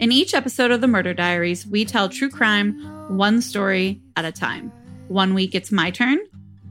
In each episode of the Murder Diaries, we tell true crime one story at a time. One week it's my turn,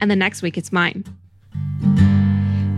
And the next week, it's mine.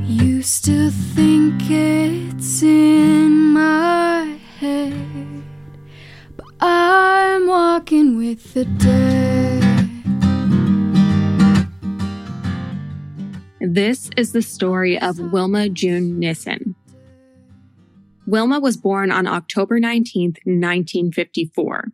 You still think it's in my head, but I'm walking with the dead. This is the story of Wilma June Nissen. Wilma was born on October 19, 1954,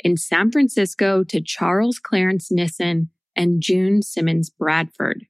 in San Francisco to Charles Clarence Nissen and June Simmons Bradford.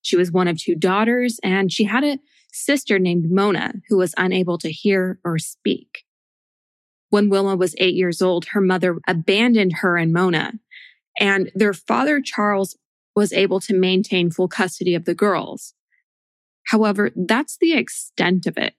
She was one of two daughters, and she had a sister named Mona who was unable to hear or speak. When Wilma was eight years old, her mother abandoned her and Mona, and their father, Charles, was able to maintain full custody of the girls. However, that's the extent of it.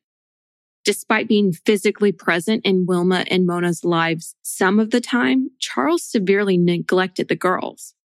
Despite being physically present in Wilma and Mona's lives some of the time, Charles severely neglected the girls.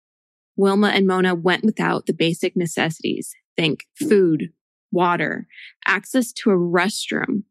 Wilma and Mona went without the basic necessities. Think food, water, access to a restroom,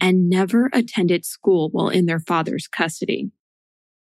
and never attended school while in their father's custody.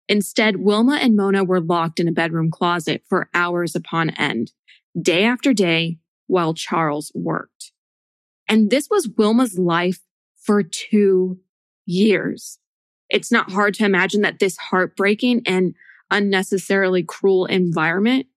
Instead, Wilma and Mona were locked in a bedroom closet for hours upon end, day after day, while Charles worked. And this was Wilma's life for two years. It's not hard to imagine that this heartbreaking and unnecessarily cruel environment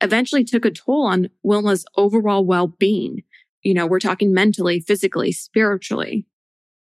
eventually took a toll on Wilma's overall well-being. You know, we're talking mentally, physically, spiritually.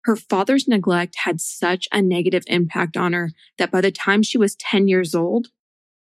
Her father's neglect had such a negative impact on her that by the time she was 10 years old,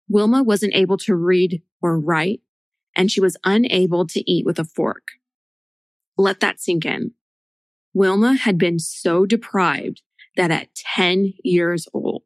Wilma wasn't able to read or write, and she was unable to eat with a fork. Let that sink in. Wilma had been so deprived that at 10 years old,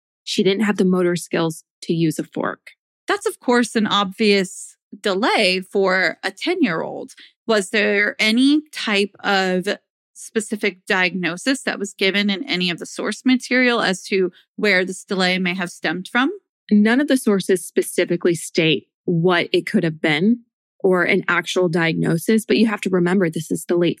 she didn't have the motor skills to use a fork. That's, of course, an obvious delay for a 10 year old. Was there any type of specific diagnosis that was given in any of the source material as to where this delay may have stemmed from? None of the sources specifically state what it could have been or an actual diagnosis, but you have to remember this is the late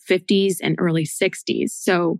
50s and early 60s. So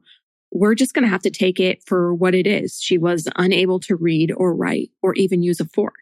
we're just going to have to take it for what it is. She was unable to read or write or even use a fork.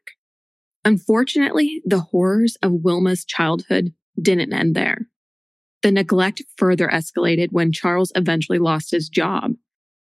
Unfortunately, the horrors of Wilma's childhood didn't end there. The neglect further escalated when Charles eventually lost his job.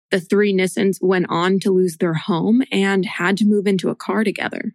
The three Nissens went on to lose their home and had to move into a car together.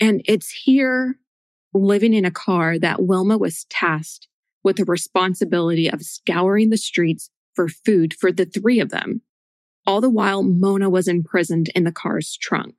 And it's here, living in a car, that Wilma was tasked with the responsibility of scouring the streets for food for the three of them. All the while, Mona was imprisoned in the car's trunk.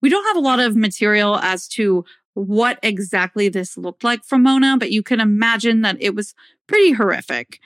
We don't have a lot of material as to what exactly this looked like for Mona, but you can imagine that it was pretty horrific.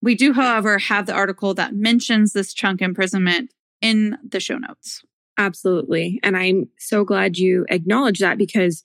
We do, however, have the article that mentions this trunk imprisonment in the show notes. Absolutely. And I'm so glad you acknowledge that because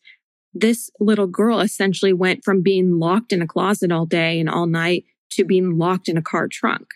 this little girl essentially went from being locked in a closet all day and all night to being locked in a car trunk.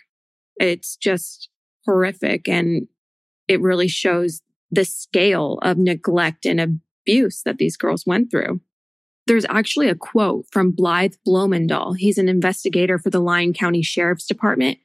It's just horrific. And it really shows the scale of neglect and abuse that these girls went through. There's actually a quote from Blythe Bloemendaal. He's an investigator for the Lyon County Sheriff's Department.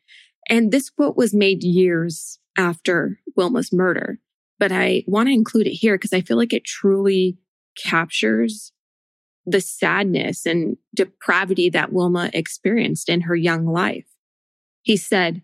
And this quote was made years after Wilma's murder. But I want to include it here because I feel like it truly captures the sadness and depravity that Wilma experienced in her young life. He said,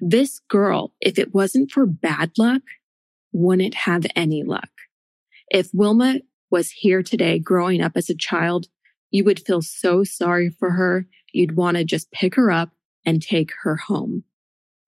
This girl, if it wasn't for bad luck, wouldn't have any luck. If Wilma was here today growing up as a child, you would feel so sorry for her. You'd want to just pick her up and take her home.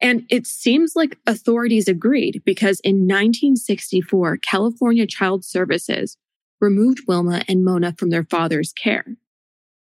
And it seems like authorities agreed because in 1964, California Child Services removed Wilma and Mona from their father's care.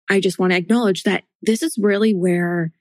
I just want to acknowledge that this is really where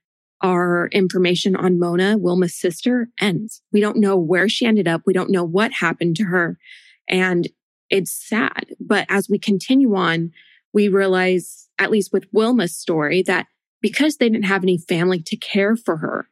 our information on Mona, Wilma's sister, ends. We don't know where she ended up. We don't know what happened to her. And it's sad. But as we continue on, we realize, at least with Wilma's story, that because they didn't have any family to care for her,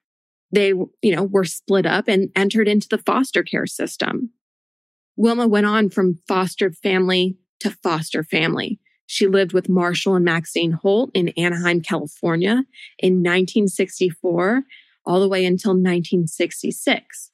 they, you know, were split up and entered into the foster care system. Wilma went on from foster family to foster family. She lived with Marshall and Maxine Holt in Anaheim, California in 1964, all the way until 1966.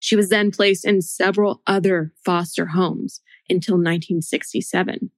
She was then placed in several other foster homes until 1967.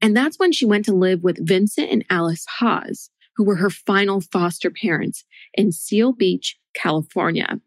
And that's when she went to live with Vincent and Alice Haas, who were her final foster parents in Seal Beach, California.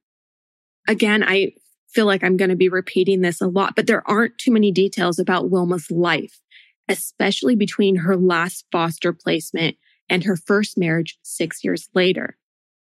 Again, I feel like I'm going to be repeating this a lot, but there aren't too many details about Wilma's life especially between her last foster placement and her first marriage six years later.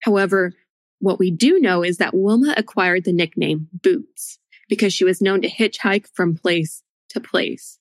However, what we do know is that Wilma acquired the nickname Boots because she was known to hitchhike from place to place.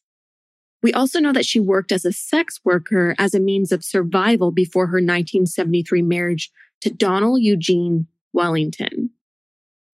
We also know that she worked as a sex worker as a means of survival before her 1973 marriage to Donald Eugene Wellington.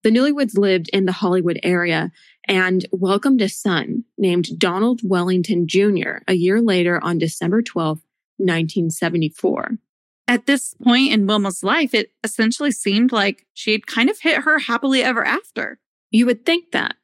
The newlyweds lived in the Hollywood area and welcomed a son named Donald Wellington Jr. a year later on December 12, 1974. At this point in Wilma's life, it essentially seemed like she had kind of hit her happily ever after. You would think that.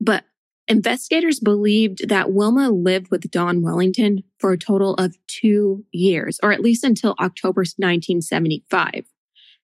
But investigators believed that Wilma lived with Don Wellington for a total of two years, or at least until October 1975,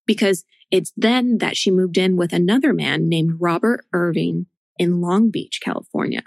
because it's then that she moved in with another man named Robert Irving in Long Beach, California.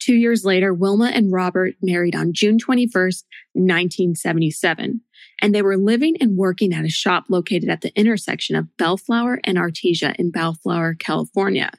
Two years later, Wilma and Robert married on June 21st, 1977, and they were living and working at a shop located at the intersection of Bellflower and Artesia in Bellflower, California.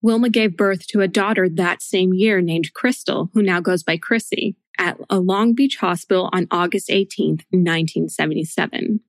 Wilma gave birth to a daughter that same year named Crystal, who now goes by Chrissy, at a Long Beach hospital on August 18th, 1977.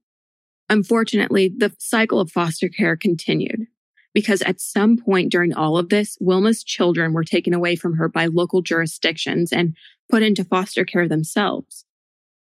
Unfortunately, the cycle of foster care continued because at some point during all of this, Wilma's children were taken away from her by local jurisdictions and put into foster care themselves.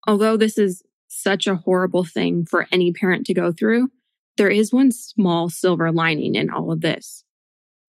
Although this is such a horrible thing for any parent to go through, there is one small silver lining in all of this.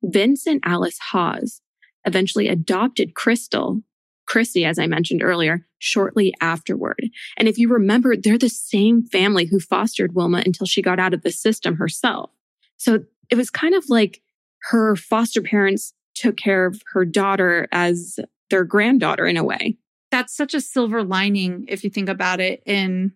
Vince and Alice Haas eventually adopted Crystal, Chrissy, as I mentioned earlier, shortly afterward. And if you remember, they're the same family who fostered Wilma until she got out of the system herself. So it was kind of like her foster parents took care of her daughter as their granddaughter in a way. That's such a silver lining if you think about it in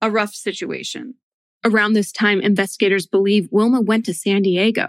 a rough situation. Around this time, investigators believe Wilma went to San Diego,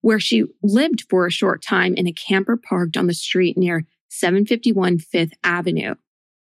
where she lived for a short time in a camper parked on the street near 751 Fifth Avenue.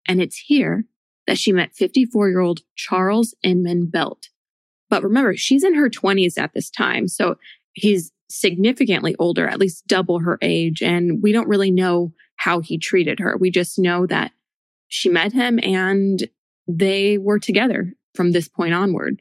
And it's here that she met 54 year old Charles Inman Belt. But remember, she's in her 20s at this time. So he's significantly older, at least double her age. And we don't really know how he treated her. We just know that she met him and they were together from this point onward.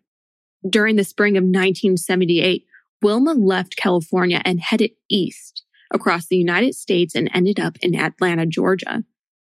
During the spring of 1978, Wilma left California and headed east across the United States and ended up in Atlanta, Georgia.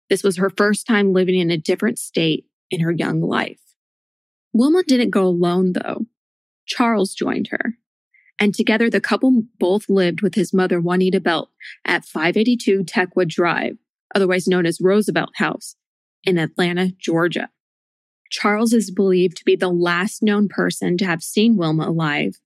This was her first time living in a different state in her young life. Wilma didn't go alone though. Charles joined her and together the couple both lived with his mother Juanita Belt at 582 Techwood Drive, otherwise known as Roosevelt House, in Atlanta, Georgia. Charles is believed to be the last known person to have seen Wilma alive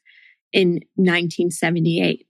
in 1978.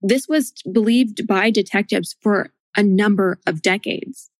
This was believed by detectives for a number of decades.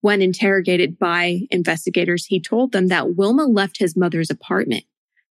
When interrogated by investigators, he told them that Wilma left his mother's apartment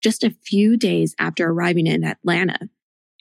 just a few days after arriving in Atlanta,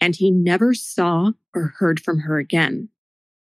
and he never saw or heard from her again.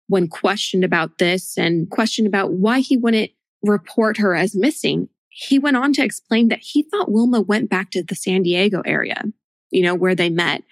When questioned about this and questioned about why he wouldn't report her as missing, he went on to explain that he thought Wilma went back to the San Diego area, you know, where they met.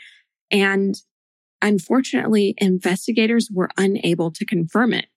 And Unfortunately, investigators were unable to confirm it.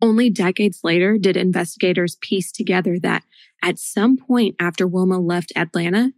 Only decades later did investigators piece together that at some point after Wilma left Atlanta,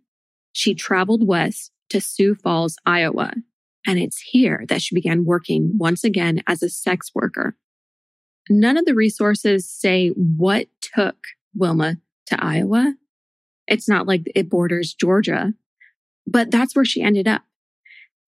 she traveled west to Sioux Falls, Iowa. And it's here that she began working once again as a sex worker. None of the resources say what took Wilma to Iowa. It's not like it borders Georgia, but that's where she ended up.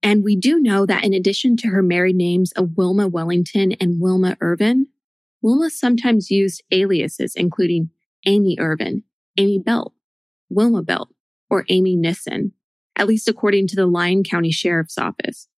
And we do know that in addition to her married names of Wilma Wellington and Wilma Irvin, Wilma sometimes used aliases including Amy Irvin, Amy Belt, Wilma Belt, or Amy Nissen, at least according to the Lyon County Sheriff's Office.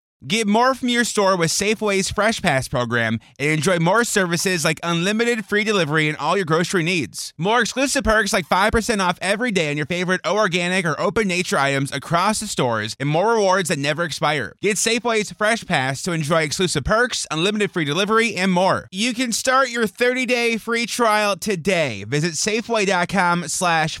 Get more from your store with Safeway's Fresh Pass program and enjoy more services like unlimited free delivery and all your grocery needs. More exclusive perks like 5% off every day on your favorite O organic or open nature items across the stores and more rewards that never expire. Get Safeway's Fresh Pass to enjoy exclusive perks, unlimited free delivery, and more. You can start your 30-day free trial today. Visit safeway.com slash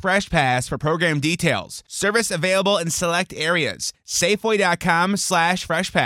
fresh pass for program details. Service available in select areas. Safeway.com slash fresh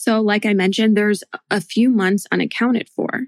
So, like I mentioned, there's a few months unaccounted for.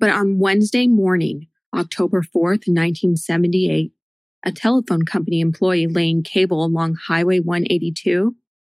But on Wednesday morning, October 4th, 1978, a telephone company employee laying cable along Highway 182,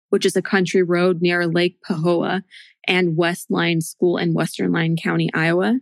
which is a country road near Lake Pahoja and West Lyon School in Western Lyon County, Iowa,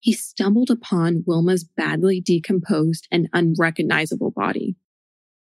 he stumbled upon Wilma's badly decomposed and unrecognizable body.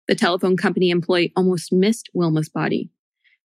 The telephone company employee almost missed Wilma's body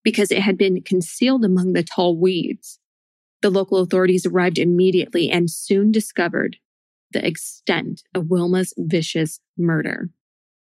because it had been concealed among the tall weeds. The local authorities arrived immediately and soon discovered the extent of Wilma's vicious murder.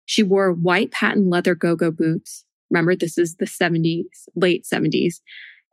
She wore white patent leather go-go boots. Remember, this is the 70s, late 70s,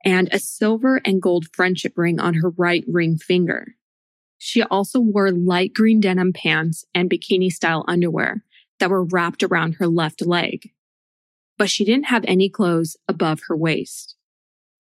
and a silver and gold friendship ring on her right ring finger. She also wore light green denim pants and bikini style underwear that were wrapped around her left leg but she didn't have any clothes above her waist.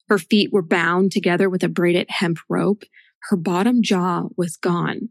Her feet were bound together with a braided hemp rope. Her bottom jaw was gone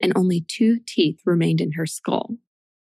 and only two teeth remained in her skull.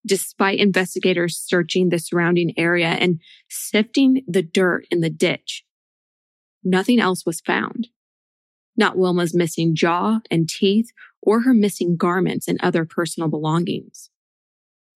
Despite investigators searching the surrounding area and sifting the dirt in the ditch, nothing else was found. Not Wilma's missing jaw and teeth or her missing garments and other personal belongings.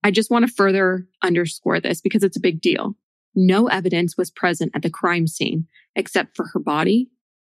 I just want to further underscore this because it's a big deal. No evidence was present at the crime scene except for her body,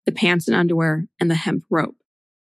the pants and underwear, and the hemp rope.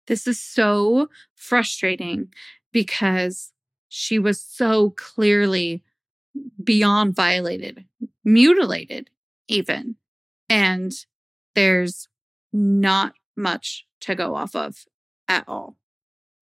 This is so frustrating because she was so clearly beyond violated, mutilated, even. And there's not much to go off of at all.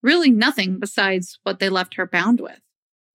Really, nothing besides what they left her bound with.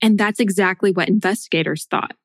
And that's exactly what investigators thought.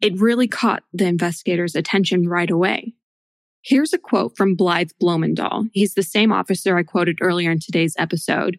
It really caught the investigators' attention right away. Here's a quote from Blythe Bloemendaal. He's the same officer I quoted earlier in today's episode.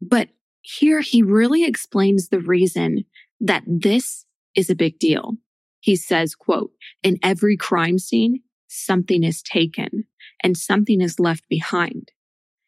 But here he really explains the reason that this is a big deal. He says, quote, in every crime scene, something is taken and something is left behind.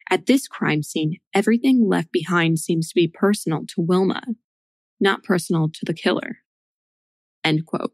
At this crime scene, everything left behind seems to be personal to Wilma, not personal to the killer. End quote.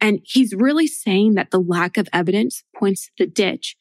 And he's really saying that the lack of evidence points to the ditch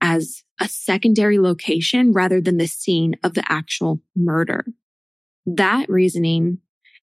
as a secondary location rather than the scene of the actual murder. That reasoning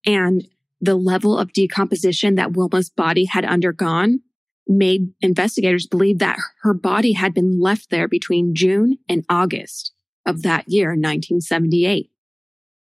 and the level of decomposition that Wilma's body had undergone made investigators believe that her body had been left there between June and August of that year, 1978.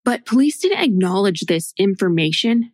But police didn't acknowledge this information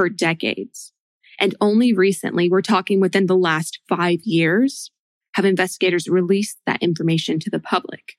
for decades. And only recently, we're talking within the last five years, have investigators released that information to the public.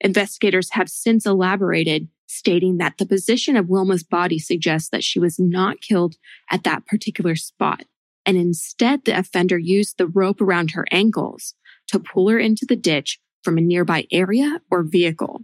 Investigators have since elaborated, stating that the position of Wilma's body suggests that she was not killed at that particular spot. And instead, the offender used the rope around her ankles to pull her into the ditch from a nearby area or vehicle.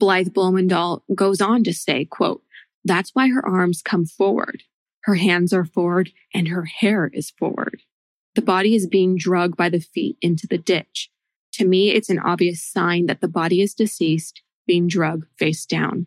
Blythe Bloemendaal goes on to say, quote, that's why her arms come forward. Her hands are forward and her hair is forward. The body is being dragged by the feet into the ditch. To me, it's an obvious sign that the body is deceased, being drugged face down.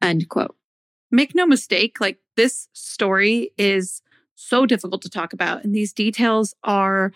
End quote. Make no mistake, like this story is so difficult to talk about. And these details are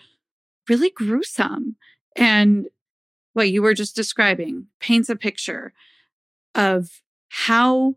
really gruesome. And what you were just describing paints a picture of how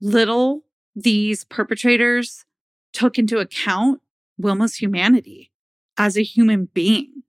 little these perpetrators took into account Wilma's humanity as a human being.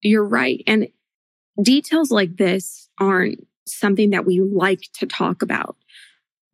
You're right. And details like this aren't something that we like to talk about.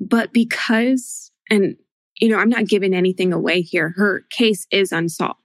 But because, and, you know, I'm not giving anything away here, her case is unsolved.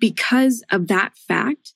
Because of that fact,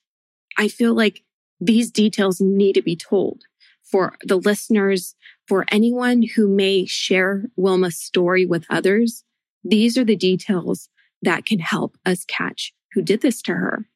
I feel like these details need to be told for the listeners, for anyone who may share Wilma's story with others. These are the details that can help us catch who did this to her.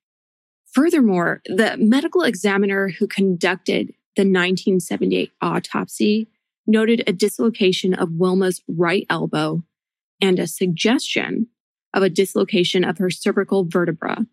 Furthermore, the medical examiner who conducted the 1978 autopsy noted a dislocation of Wilma's right elbow and a suggestion of a dislocation of her cervical vertebra,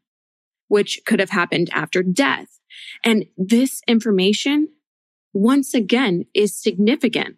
which could have happened after death. And this information, once again, is significant.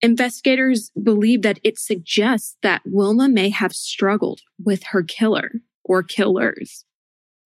Investigators believe that it suggests that Wilma may have struggled with her killer or killers.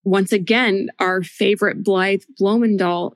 Once again, our favorite Blythe Bloemendaal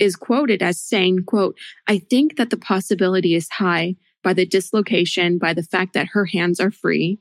is quoted as saying, quote, I think that the possibility is high by the dislocation, by the fact that her hands are free.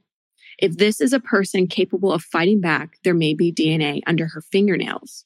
If this is a person capable of fighting back, there may be DNA under her fingernails.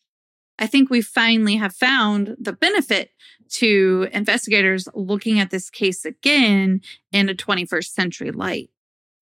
I think we finally have found the benefit to investigators looking at this case again in a 21st century light.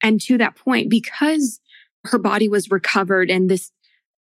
And to that point, because her body was recovered and this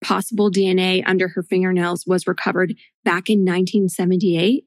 possible DNA under her fingernails was recovered back in 1978,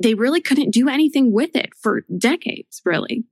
they really couldn't do anything with it for decades, really.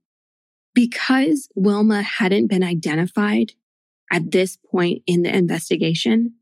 Because Wilma hadn't been identified at this point in the investigation,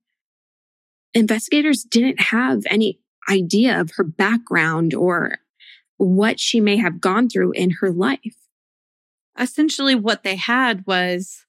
investigators didn't have any idea of her background or what she may have gone through in her life. Essentially, what they had was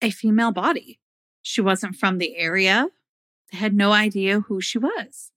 a female body. She wasn't from the area, they had no idea who she was.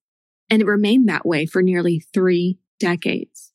And it remained that way for nearly three decades.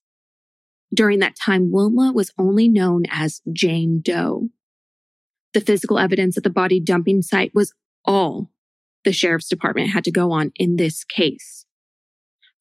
During that time, Wilma was only known as Jane Doe. The physical evidence at the body dumping site was all the sheriff's department had to go on in this case.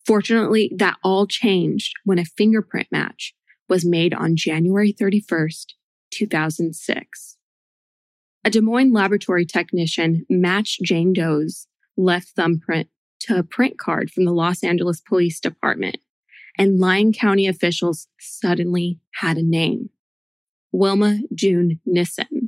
Fortunately, that all changed when a fingerprint match was made on January 31st, 2006. A Des Moines laboratory technician matched Jane Doe's left thumbprint to a print card from the Los Angeles Police Department, and Lyon County officials suddenly had a name. Wilma June Nissen.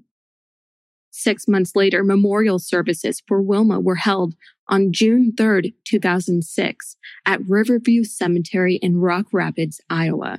Six months later, memorial services for Wilma were held on June 3, 2006, at Riverview Cemetery in Rock Rapids, Iowa.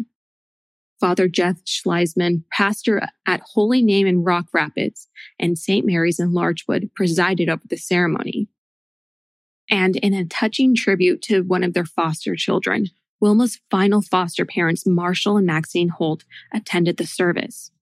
Father Jeff Schleisman, pastor at Holy Name in Rock Rapids and St. Mary's in Larchwood, presided over the ceremony. And in a touching tribute to one of their foster children, Wilma's final foster parents, Marshall and Maxine Holt, attended the service.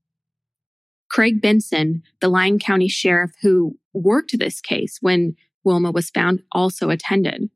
Craig Benson, the Lyon County sheriff who worked this case when Wilma was found, also attended.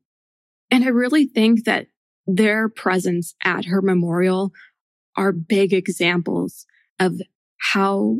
And I really think that their presence at her memorial are big examples of how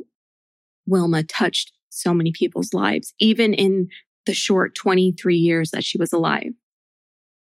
Wilma touched so many people's lives, even in the short 23 years that she was alive.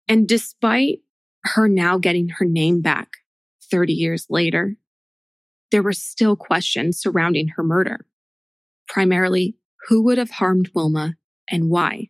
And despite her now getting her name back 30 years later, there were still questions surrounding her murder. Primarily, who would have harmed Wilma and why?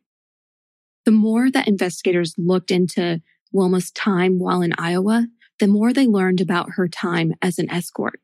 The more that investigators looked into Wilma's time while in Iowa, the more they learned about her time as an escort.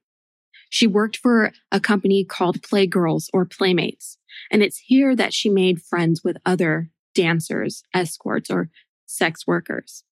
She worked for a company called Playgirls or Playmates, and it's here that she made friends with other dancers, escorts, or sex workers.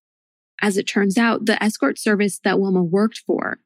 As it turns out, the escort service that Wilma worked for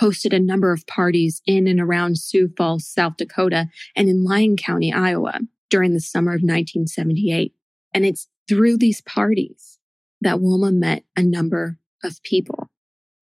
hosted a number of parties in and around Sioux Falls, South Dakota, and in Lyon County, Iowa during the summer of 1978. And it's through these parties that Wilma met a number of people,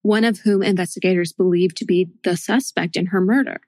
one of whom investigators believe to be the suspect in her murder.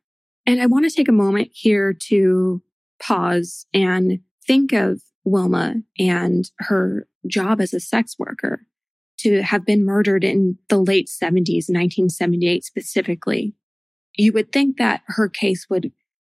And I want to take a moment here to pause and think of Wilma and her job as a sex worker to have been murdered in the late 70s, 1978 specifically. You would think that her case would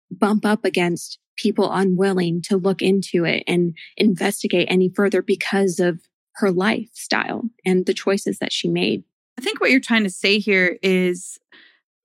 bump up against people unwilling to look into it and investigate any further because of her lifestyle and the choices that she made. I think what you're trying to say here is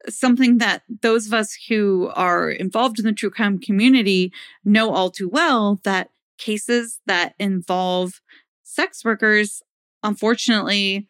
something that those of us who are involved in the true crime community know all too well that cases that involve sex workers, unfortunately,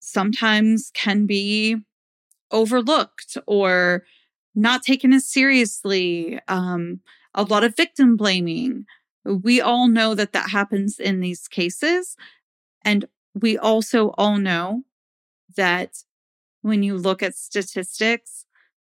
sometimes can be overlooked or not taken as seriously. Um, a lot of victim blaming. We all know that that happens in these cases. And we also all know that when you look at statistics,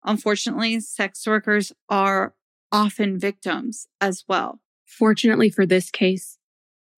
unfortunately, sex workers are often victims as well. Fortunately for this case,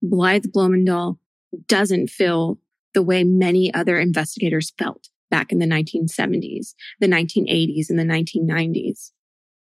Blythe Bloemendaal doesn't feel the way many other investigators felt back in the 1970s, the 1980s, and the 1990s.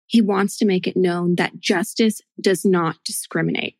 He wants to make it known that justice does not discriminate.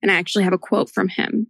And I actually have a quote from him.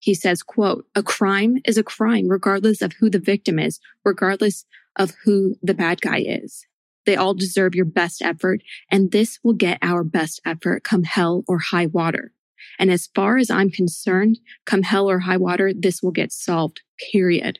He says, quote, a crime is a crime regardless of who the victim is, regardless of who the bad guy is. They all deserve your best effort, and this will get our best effort come hell or high water. And as far as I'm concerned, come hell or high water, this will get solved, period.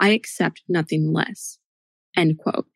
I accept nothing less. End quote.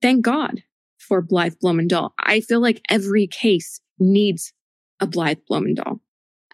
Thank God for Blythe Bloemendaal. I feel like every case needs a Blythe Bloemendaal.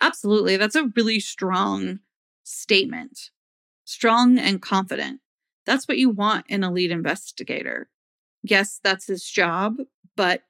Absolutely. That's a really strong statement. Strong and confident. That's what you want in a lead investigator. Yes, that's his job, but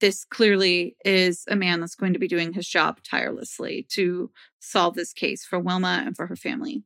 this clearly is a man that's going to be doing his job tirelessly to solve this case for Wilma and for her family.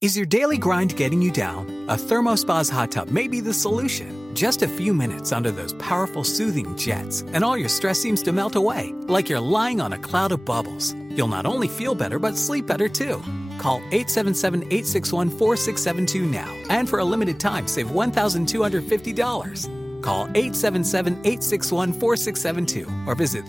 Is your daily grind getting you down? A Thermospa's hot tub may be the solution. Just a few minutes under those powerful soothing jets, and all your stress seems to melt away, like you're lying on a cloud of bubbles. You'll not only feel better, but sleep better too. Call 877 861 4672 now, and for a limited time, save $1,250. Call 877 861 4672 or visit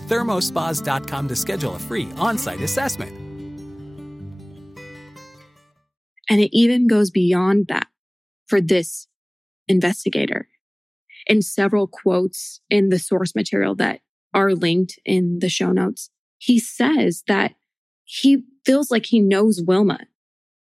thermospas.com to schedule a free on site assessment. And it even goes beyond that for this investigator. In several quotes in the source material that are linked in the show notes, he says that he feels like he knows Wilma.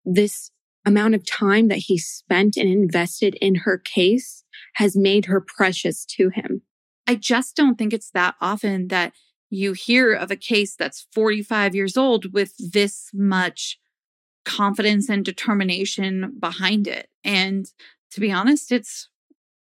This amount of time that he spent and invested in her case has made her precious to him. I just don't think it's that often that you hear of a case that's 45 years old with this much confidence and determination behind it. And to be honest, it's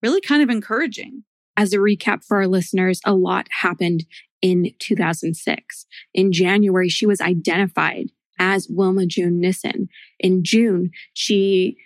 really kind of encouraging. As a recap for our listeners, a lot happened in 2006. In January, she was identified as Wilma June Nissen. In June, she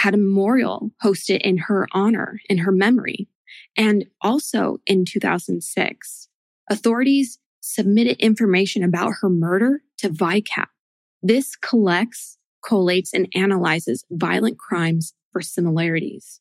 had a memorial hosted in her honor, in her memory. And also in 2006, authorities submitted information about her murder to VICAP. This collects collates and analyzes violent crimes for similarities.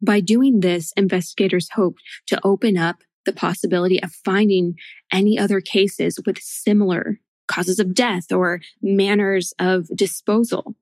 By doing this, investigators hoped to open up the possibility of finding any other cases with similar causes of death or manners of disposal.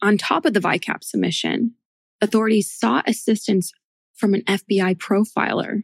On top of the VICAP submission, authorities sought assistance from an FBI profiler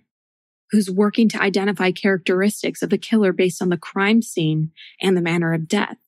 who's working to identify characteristics of the killer based on the crime scene and the manner of death.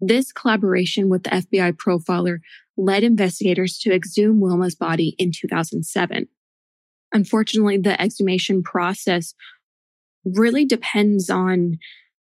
This collaboration with the FBI profiler led investigators to exhume Wilma's body in 2007. Unfortunately, the exhumation process really depends on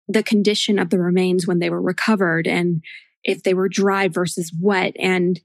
the condition of the remains when they were recovered and if they were dry versus wet and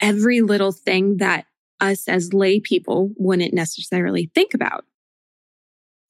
every little thing that us as lay people wouldn't necessarily think about.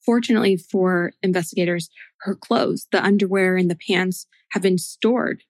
Fortunately for investigators, her clothes, the underwear and the pants have been stored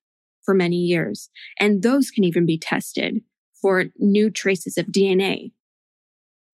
for many years, and those can even be tested for new traces of DNA.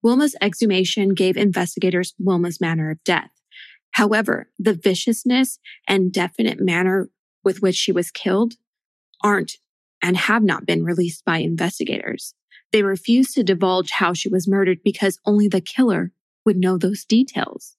Wilma's exhumation gave investigators Wilma's manner of death. However, the viciousness and definite manner with which she was killed aren't and have not been released by investigators. They refuse to divulge how she was murdered because only the killer would know those details.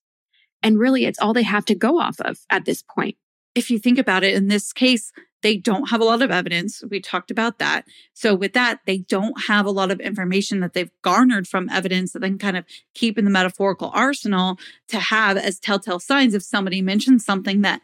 And really, it's all they have to go off of at this point. If you think about it, in this case, they don't have a lot of evidence. We talked about that. So, with that, they don't have a lot of information that they've garnered from evidence that they can kind of keep in the metaphorical arsenal to have as telltale signs if somebody mentions something that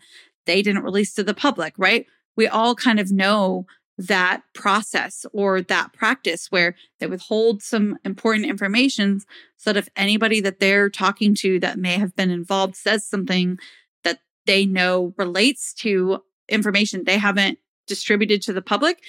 they didn't release to the public, right? We all kind of know that process or that practice where they withhold some important information so that if anybody that they're talking to that may have been involved says something that they know relates to information they haven't distributed to the public,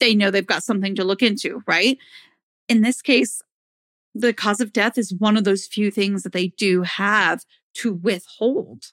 they know they've got something to look into, right? In this case, the cause of death is one of those few things that they do have to withhold.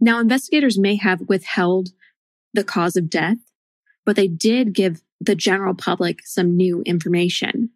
Now, investigators may have withheld the cause of death but they did give the general public some new information.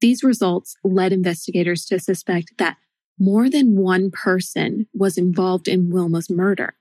These results led investigators to suspect that more than one person was involved in Wilma's murder.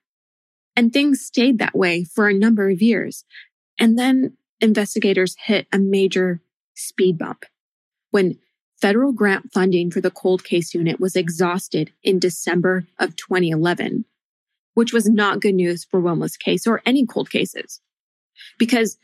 And things stayed that way for a number of years. And then investigators hit a major speed bump when federal grant funding for the cold case unit was exhausted in December of 2011, which was not good news for Wilma's case or any cold cases because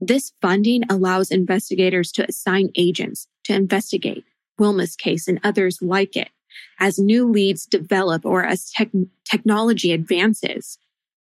this funding allows investigators to assign agents to investigate Wilma's case and others like it as new leads develop or as tech- technology advances.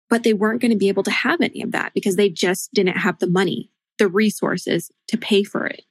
But they weren't going to be able to have any of that because they just didn't have the money, the resources to pay for it.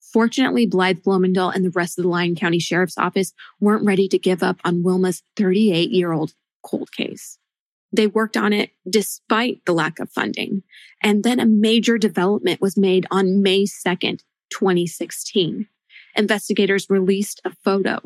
Fortunately, Blythe Bloemendaal and the rest of the Lyon County Sheriff's Office weren't ready to give up on Wilma's 38 year old cold case. They worked on it despite the lack of funding. And then a major development was made on May 2nd, 2016. Investigators released a photo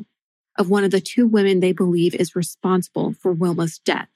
of one of the two women they believe is responsible for Wilma's death.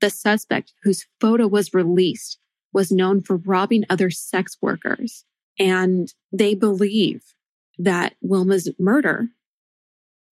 The suspect whose photo was released was known for robbing other sex workers. And they believe that Wilma's murder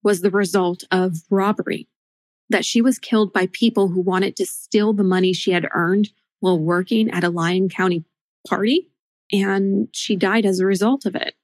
was the result of robbery that she was killed by people who wanted to steal the money she had earned while working at a Lyon County party. And she died as a result of it.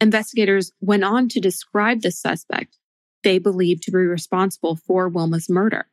Investigators went on to describe the suspect they believed to be responsible for Wilma's murder.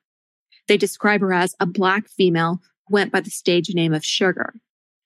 They describe her as a black female who went by the stage name of Sugar.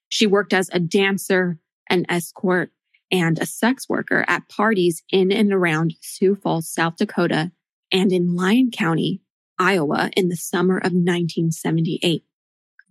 She worked as a dancer, an escort, and a sex worker at parties in and around Sioux Falls, South Dakota, and in Lyon County, Iowa in the summer of 1978.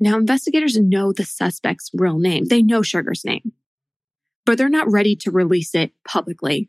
Now, investigators know the suspect's real name. They know Sugar's name, but they're not ready to release it publicly.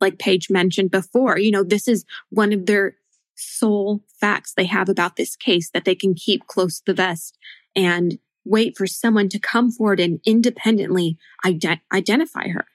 Like Paige mentioned before, you know, this is one of their sole facts they have about this case that they can keep close to the vest and wait for someone to come forward and independently ident- identify her.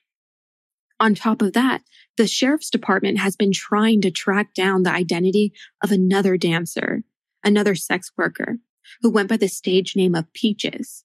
On top of that, the sheriff's department has been trying to track down the identity of another dancer, another sex worker who went by the stage name of Peaches.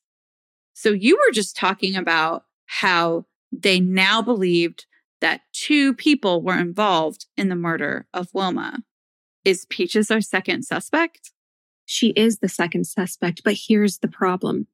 So you were just talking about how they now believed that two people were involved in the murder of Wilma. Is Peaches our second suspect? She is the second suspect, but here's the problem.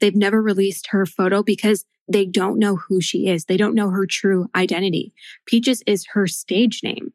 They've never released her photo because they don't know who she is. They don't know her true identity. Peaches is her stage name.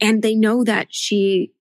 And they know that she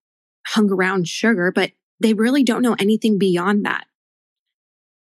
hung around Sugar, but they really don't know anything beyond that.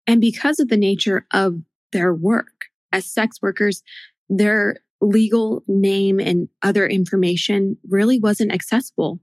And because of the nature of their work as sex workers, their legal name and other information really wasn't accessible.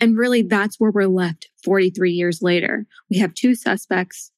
And really, that's where we're left 43 years later. We have two suspects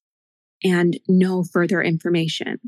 and no further information.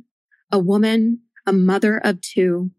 A woman, a mother of two,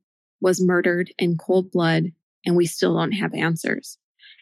was murdered in cold blood, and we still don't have answers.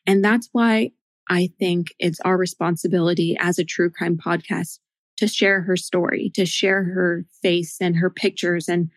And that's why I think it's our responsibility as a true crime podcast to share her story, to share her face and her pictures and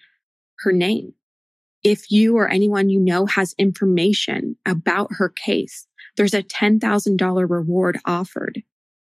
her name. If you or anyone you know has information about her case, there's a $10,000 reward offered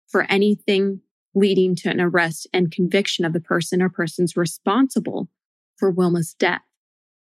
for anything leading to an arrest and conviction of the person or persons responsible for Wilma's death.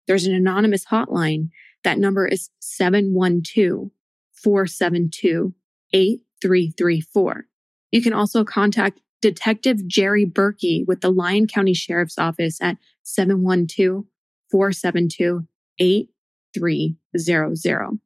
There's an anonymous hotline. That number is 712 472 8334. You can also contact Detective Jerry Birkey with the Lyon County Sheriff's Office at 712 472 8300.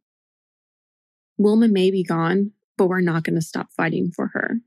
Wilma may be gone, but we're not going to stop fighting for her.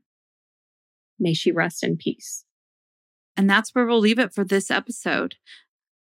May she rest in peace. And that's where we'll leave it for this episode.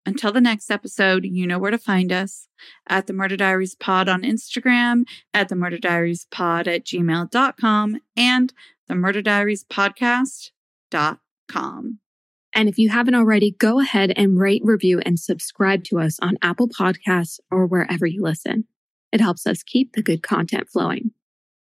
Until the next episode, you know where to find us at the Murder Diaries Pod on Instagram, at the Murder Diaries Pod at gmail.com, and the Murder Diaries Podcast.com. And if you haven't already, go ahead and rate, review, and subscribe to us on Apple Podcasts or wherever you listen. It helps us keep the good content flowing.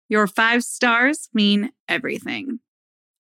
Your five stars mean everything.